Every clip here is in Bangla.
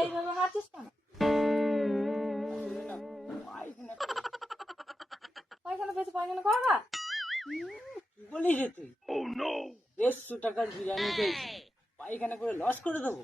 এইভাবে হাঁটছিস কেন? পায়খানা পেয়েছে পায়খানা কর না বলিস রে তুই? দেড়শো টাকার বিরিয়ানি খেয়েছি পায়খানা করে লস করে দেবো।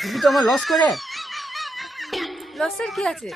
দিবি তো আমার লস করে। লসের কি আছে?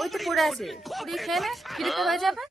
ওই তো পড়ে আছে। পুরি খেয়ে না ফ্রিতে হয়ে যাবে।